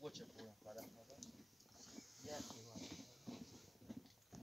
coche por para